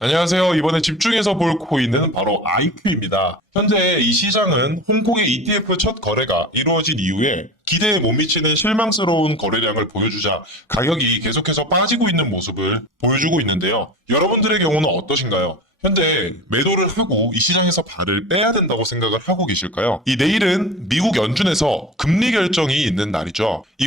안녕하세요. 이번에 집중해서 볼 코인은 바로 IQ입니다. 현재 이 시장은 홍콩의 ETF 첫 거래가 이루어진 이후에 기대에 못 미치는 실망스러운 거래량을 보여주자 가격이 계속해서 빠지고 있는 모습을 보여주고 있는데요. 여러분들의 경우는 어떠신가요? 현재 매도를 하고 이 시장에서 발을 빼야 된다고 생각을 하고 계실까요? 이 내일은 미국 연준에서 금리 결정이 있는 날이죠. 이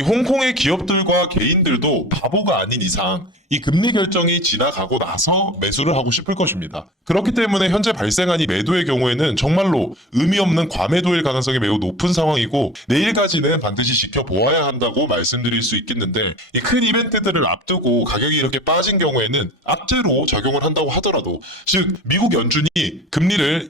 홍콩의 기업들과 개인들도 바보가 아닌 이상 이 금리 결정이 지나가고 나서 매수를 하고 싶을 것입니다. 그렇기 때문에 현재 발생한 이 매도의 경우에는 정말로 의미 없는 과매도일 가능성이 매우 높은 상황이고 내일까지는 반드시 지켜보아야 한다고 말씀드릴 수 있겠는데 이 큰 이벤트들을 앞두고 가격이 이렇게 빠진 경우에는 악재로 작용을 한다고 하더라도 즉 미국 연준이 금리를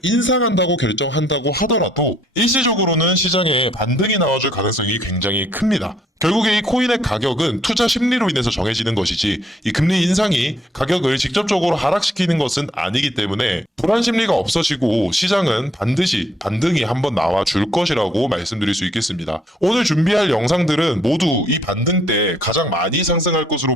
인상한다고 결정한다고 하더라도 일시적으로는 시장에 반등이 나와줄 가능성이 굉장히 큽니다. 결국에 이 코인의 가격은 투자 심리로 인해서 정해지는 것이지 이 금리 인상이 가격을 직접적으로 하락시키는 것은 아니기 때문에 불안 심리가 없어지고 시장은 반드시 반등이 한번 나와 줄 것이라고 말씀드릴 수 있겠습니다. 오늘 준비할 영상들은 모두 이 반등 때 가장 많이 상승할 것으로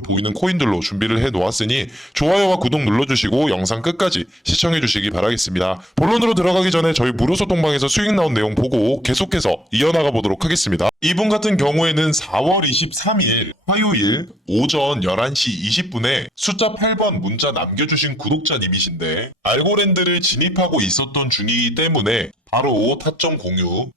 보이는 코인들로 준비를 해 놓았으니 좋아요와 구독 눌러주시고 영상 끝까지 시청해 주시기 바라겠습니다. 본론으로 들어가기 전에 저희 무료 소통방에서 수익 나온 내용 보고 계속해서 이어나가 보도록 하겠습니다. 이분 같은 경우에는 4월 23일 화요일 오전 11시 20분에 숫자 8번 문자 남겨주신 구독자님이신데 알고랜드를 진입하고 있었던 중이기 때문에 바로 타점 공유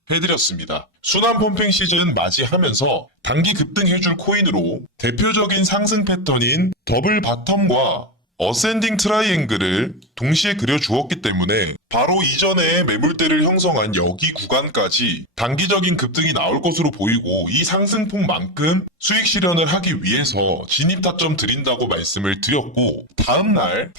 해드렸습니다. 순환 펌핑 시즌 맞이하면서 단기 급등해줄 코인으로 대표적인 상승 패턴인 더블 바텀과 어센딩 트라이앵글을 동시에 그려주었기 때문에 바로 이전에 매물대를 형성한 여기 구간까지 단기적인 급등이 나올 것으로 보이고 이 상승폭만큼 수익 실현을 하기 위해서 진입 타점 드린다고 말씀을 드렸고 다음날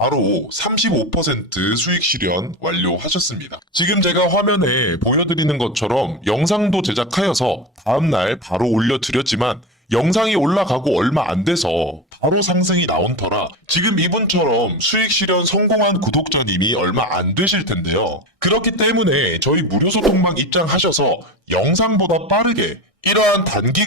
바로 35% 수익 실현 완료하셨습니다. 지금 제가 화면에 보여드리는 것처럼 영상도 제작하여서 다음날 바로 올려드렸지만 영상이 올라가고 얼마 안 돼서 바로 상승이 나온 터라 지금 이분처럼 수익 실현 성공한 구독자님이 얼마 안 되실 텐데요. 그렇기 때문에 저희 무료 소통방 입장하셔서 영상보다 빠르게 이러한 단기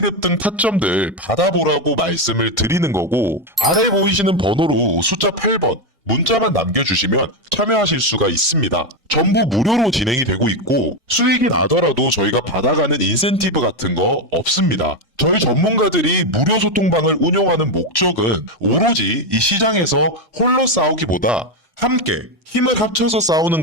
급 등 타점들 받아보라고 말씀을 드리는 거고 아래 보이시는 번호로 숫자 8번 문자만 남겨주시면 참여하실 수가 있습니다. 전부 무료로 진행이 되고 있고 수익이 나더라도 저희가 받아가는 인센티브 같은 거 없습니다. 저희 전문가들이 무료 소통방을 운영하는 목적은 오로지 이 시장에서 홀로 싸우기보다 함께 힘을 합쳐서 싸우는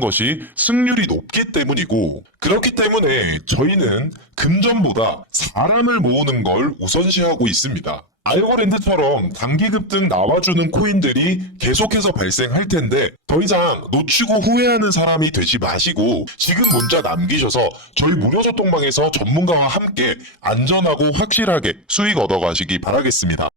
것이 승률이 높기 때문이고 그렇기 때문에 저희는 금전보다 사람을 모으는 걸 우선시하고 있습니다. 알고랜드처럼 단기 급 등 나와주는 코인들이 계속해서 발생할 텐데 더 이상 놓치고 후회하는 사람이 되지 마시고 지금 문자 남기셔서 저희 무료 소통방에서 전문가와 함께 안전하고 확실하게 수익 얻어가시기 바라겠습니다.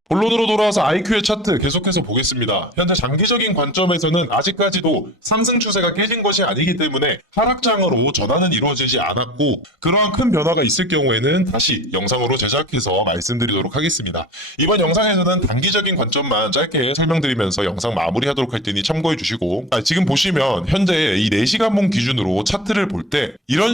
본론으로 돌아와서 IQ의 차트 계속해서 보겠습니다. 현재 장기적인 관점에서는 아직까지도 상승 추세가 깨진 것이 아니기 때문에 하락장으로 전환은 이루어지지 않았고 그러한 큰 변화가 있을 경우에는 다시 영상으로 제작해서 말씀드리도록 하겠습니다. 이번 영상에서는 단기적인 관점만 짧게 설명드리면서 영상 마무리하도록 할 테니 참고해 주시고 아, 지금 보시면 현재 이 4시간봉 기준으로 차트를 볼 때 이런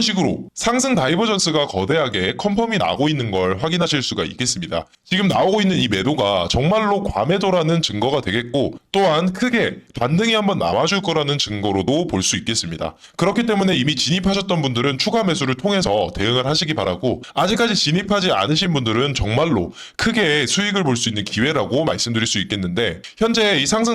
식으로 상승 다이버전스가 거대하게 컨펌이 나고 있는 걸 확인하실 수가 있겠습니다. 지금 나오고 있는 이 매도가 정말로 과매도라는 증거가 되겠고 또한 크게 반등이 한번 나와줄 거라는 증거로도 볼 수 있겠습니다. 그렇기 때문에 이미 진입하셨던 분들은 추가 매수를 통해서 대응을 하시기 바라고 아직까지 진입하지 않으신 분들은 정말로 크게 수익을 볼 수 있는 기회라고 말씀드릴 수 있겠는데 현재 이 상승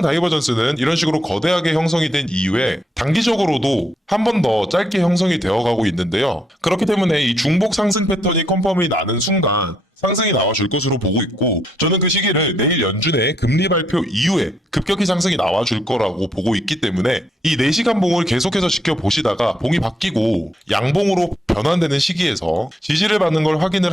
다이버전스는 이런 식으로 거대하게 형성이 된 이후에 단기적으로도 한 번 더 짧게 형성이 되어가고 있는데요. 그렇기 때문에 이 중복 상승 패턴이 컨펌이 나는 순간 상승이 나와줄 것으로 보고 있고 저는 그 시기를 내일 연준의 금리 발표 이후에 급격히 상승이 나와줄 거라고 보고 있기 때문에 이 4시간 봉을 계속해서 지켜보시다가 봉이 바뀌고 양봉으로 변환되는 시기에서 지지를 받는 걸 확인을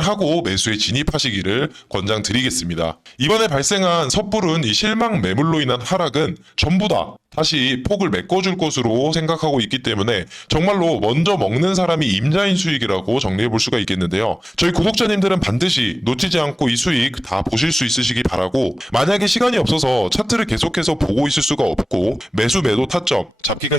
하고 매수에 진입하시기를 권장드리겠습니다. 이번에 발생한 섣부른 이 실망 매물로 인한 하락은 전부 다 다시 폭을 메꿔줄 것으로 생각하고 있기 때문에 정말로 먼저 먹는 사람이 임자인 수익이라고 정리해 볼 수가 있겠는데요. 저희 구독자님들은 반드시 놓치지 않고 이 수익 다 보실 수 있으시기 바라고 만약에 시간이 없어서 차트를 계속해서 보고 있을 수가 없고 매수 매도 타점 잡기가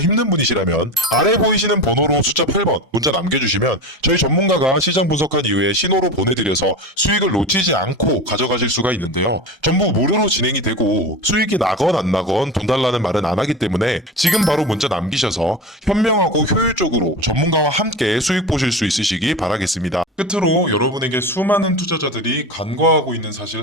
힘든 분이시라면 아래 보이시는 번호로 숫자 8번 문자 남겨주시면 있으시다면 저희 전문가가 시장 분석한 이후에 신호로 보내드려서 수익을 놓치지 않고 가져가실 수가 있는데요. 전부 무료로 진행이 되고 수익이 나건 안 나건 돈 달라는 말은 안 하기 때문에 지금 바로 문자 남기셔서 현명하고 효율적으로 전문가와 함께 수익 보실 수 있으시기 바라겠습니다. 끝으로 여러분에게 수많은 투자자들이 간과하고 있는 사실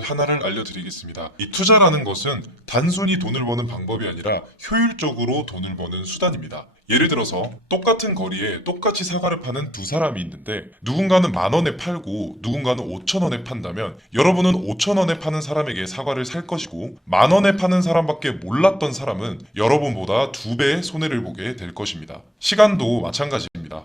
하나를 알려드리겠습니다. 이 투자라는 것은 단순히 돈을 버는 방법이 아니라 효율적으로 돈을 버는 수단입니다. 예를 들어서 똑같은 거리에 똑같이 사과를 파는 두 사람이 있는데 누군가는 만 원에 팔고 누군가는 5천 원에 판다면 여러분은 5천 원에 파는 사람에게 사과를 살 것이고 만 원에 파는 사람밖에 몰랐던 사람은 여러분보다 두배 손해를 보게 될 것입니다. 시간도 마찬가지입니다.